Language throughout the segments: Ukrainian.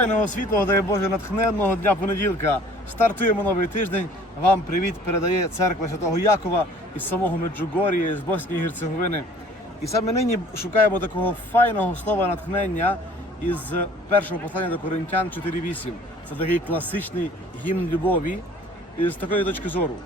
гарного світлого, дай Боже, натхненного дня понеділка. Стартуємо новий тиждень. Вам привіт передає церква Святого Якова із самого Меджугорії, з Боснії і Герцеговини. І саме нині шукаємо такого файного слова натхнення із першого послання до Коринтян 4.8. Це такий класичний гімн любові з такої точки зору.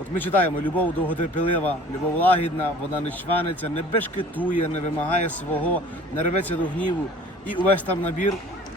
От ми читаємо, любов довготерпелива, любов лагідна, вона не чваниться, не бешкетує, не вимагає свого, не рветься до гніву. І увесь там набір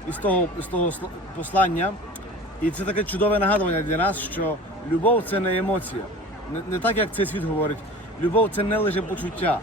із того, з того послання. І це таке чудове нагадування для нас, що любов це не емоція. Не, не так, як цей світ говорить. Любов це не лише почуття,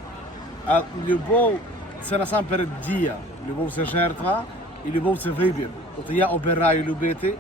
а любов це насамперед дія. Любов це жертва, і любов це вибір. Тобто я обираю любити,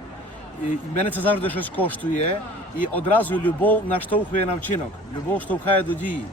і мене це завжди щось коштує, і одразу любов наштовхує на вчинок. Любов штовхає до дії.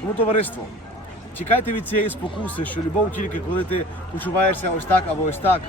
Тому товариство, тікайте від цієї спокуси, що любов тільки коли ти почуваєшся ось так або ось так.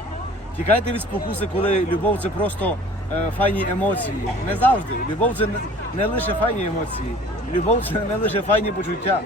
Тікайте від спокуси, коли любов це просто е, файні емоції. Не завжди. Любов це не, лише файні емоції. Любов це не лише файні почуття.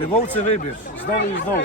Любов це вибір. Знову і знову.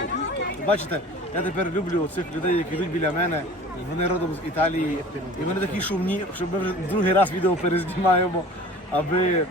Бачите, я тепер люблю цих людей, які йдуть біля мене. Вони родом з Італії, і вони такі шумні, що ми вже другий раз відео перезнімаємо, аби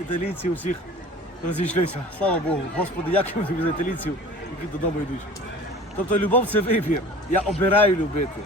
італійці усіх розійшлися. Слава Богу. Господи, дякую тобі за італійців, які додому йдуть. Тобто любов це вибір. Я обираю любити.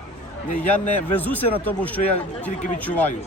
Я не везуся на тому, що я тільки відчуваю.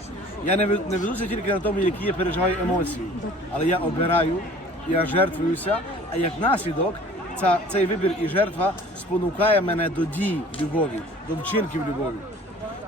Я не, везуся тільки на тому, які я переживаю емоції. Але я обираю, я жертвуюся, а як наслідок, ця, цей вибір і жертва спонукає мене до дій любові, до вчинків любові.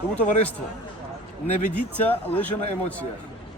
Тому товариство, не ведіться лише на емоціях,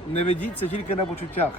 не ведіться тільки на почуттях.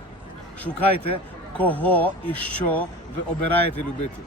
Шукайте, кого і що ви обираєте любити.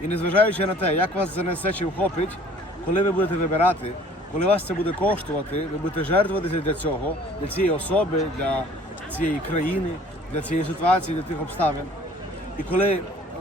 І незважаючи на те, як вас занесе чи вхопить, коли ви будете вибирати, коли вас це буде коштувати, ви будете жертвуватися для цього, для цієї особи, для цієї країни, для цієї ситуації, для тих обставин. І коли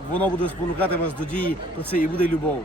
воно буде спонукати вас до дії, то це і буде любов.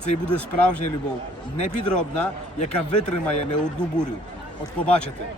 Це і буде справжня любов, не підробна, яка витримає не одну бурю. От побачите.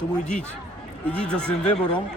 Тому йдіть, ідіть за цим вибором,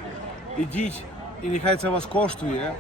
ідіть, і нехай це вас коштує,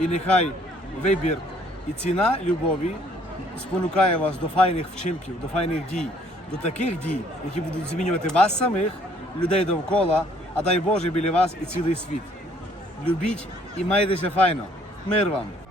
і нехай вибір і ціна любові спонукає вас до файних вчинків, до файних дій, до таких дій, які будуть змінювати вас самих, людей довкола, а дай Боже біля вас і цілий світ. Любіть і майтеся файно. Мир вам!